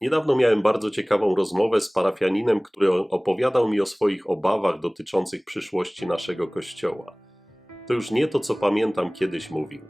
Niedawno miałem bardzo ciekawą rozmowę z parafianinem, który opowiadał mi o swoich obawach dotyczących przyszłości naszego kościoła. To już nie to, co pamiętam kiedyś mówił.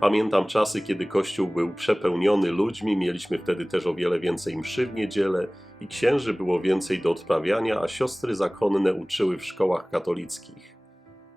Pamiętam czasy, kiedy kościół był przepełniony ludźmi, mieliśmy wtedy też o wiele więcej mszy w niedzielę i księży było więcej do odprawiania, a siostry zakonne uczyły w szkołach katolickich.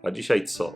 A dzisiaj co?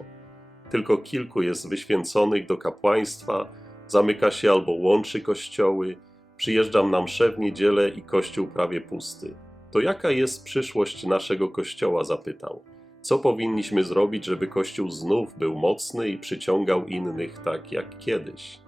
Tylko kilku jest wyświęconych do kapłaństwa, zamyka się albo łączy kościoły, przyjeżdżam na mszę w niedzielę i kościół prawie pusty. To jaka jest przyszłość naszego kościoła? zapytał. Co powinniśmy zrobić, żeby kościół znów był mocny i przyciągał innych tak jak kiedyś?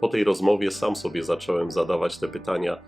Po tej rozmowie sam sobie zacząłem zadawać te pytania: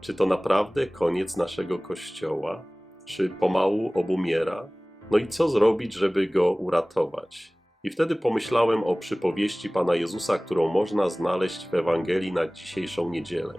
czy to naprawdę koniec naszego kościoła? Czy pomału obumiera? No i co zrobić, żeby go uratować? I wtedy pomyślałem o przypowieści Pana Jezusa, którą można znaleźć w Ewangelii na dzisiejszą niedzielę.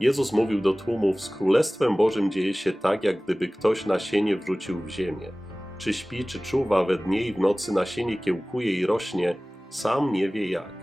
Jezus mówił do tłumów: Z Królestwem Bożym dzieje się tak, jak gdyby ktoś nasienie wrzucił w ziemię. Czy śpi, czy czuwa, we dnie i w nocy nasienie kiełkuje i rośnie, sam nie wie jak.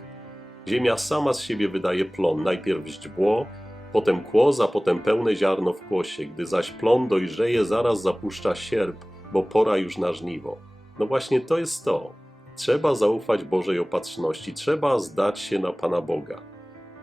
Ziemia sama z siebie wydaje plon, najpierw źdźbło, potem kłos, a potem pełne ziarno w kłosie. Gdy zaś plon dojrzeje, zaraz zapuszcza sierp, bo pora już na żniwo. No właśnie to jest to. Trzeba zaufać Bożej opatrzności, trzeba zdać się na Pana Boga.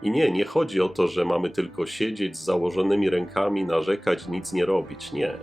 I nie, nie chodzi o to, że mamy tylko siedzieć z założonymi rękami, narzekać, nic nie robić. Nie.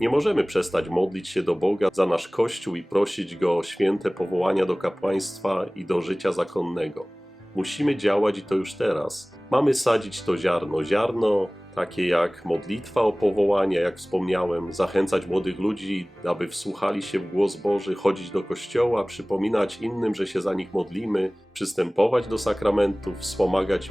Nie możemy przestać modlić się do Boga za nasz Kościół i prosić Go o święte powołania do kapłaństwa i do życia zakonnego. Musimy działać i to już teraz. Mamy sadzić to ziarno. Ziarno takie jak modlitwa o powołania, jak wspomniałem, zachęcać młodych ludzi, aby wsłuchali się w głos Boży, chodzić do kościoła, przypominać innym, że się za nich modlimy, przystępować do sakramentów, wspomagać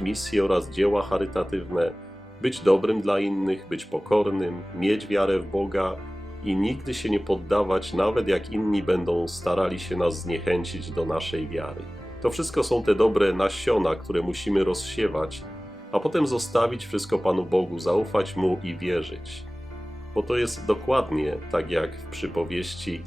misje oraz dzieła charytatywne, być dobrym dla innych, być pokornym, mieć wiarę w Boga i nigdy się nie poddawać, nawet jak inni będą starali się nas zniechęcić do naszej wiary. To wszystko są te dobre nasiona, które musimy rozsiewać, a potem zostawić wszystko Panu Bogu, zaufać Mu i wierzyć. Bo to jest dokładnie tak jak w przypowieści,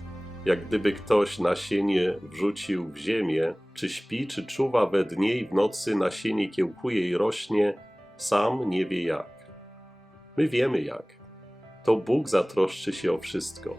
jak gdyby ktoś nasienie wrzucił w ziemię, czy śpi, czy czuwa we dnie i w nocy nasienie kiełkuje i rośnie, sam nie wie jak. My wiemy jak. To Bóg zatroszczy się o wszystko.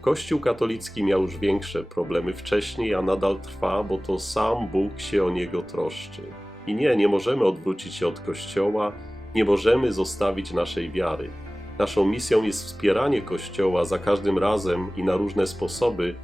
Kościół katolicki miał już większe problemy wcześniej, a nadal trwa, bo to sam Bóg się o niego troszczy. I nie, nie możemy odwrócić się od Kościoła, nie możemy zostawić naszej wiary. Naszą misją jest wspieranie Kościoła za każdym razem i na różne sposoby,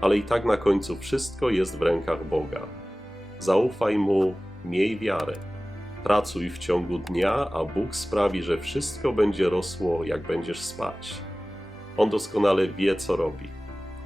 ale i tak na końcu wszystko jest w rękach Boga. Zaufaj Mu, miej wiarę. Pracuj w ciągu dnia, a Bóg sprawi, że wszystko będzie rosło, jak będziesz spać. On doskonale wie, co robi.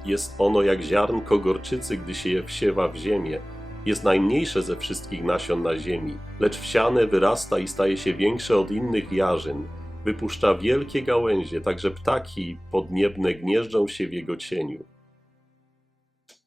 Jest ono jak ziarnko gorczycy, gdy się je wsiewa w ziemię. Jest najmniejsze ze wszystkich nasion na ziemi, lecz wsiane wyrasta i staje się większe od innych jarzyn. Wypuszcza wielkie gałęzie, tak że ptaki podniebne gnieżdżą się w jego cieniu.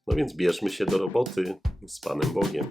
No więc bierzmy się do roboty z Panem Bogiem.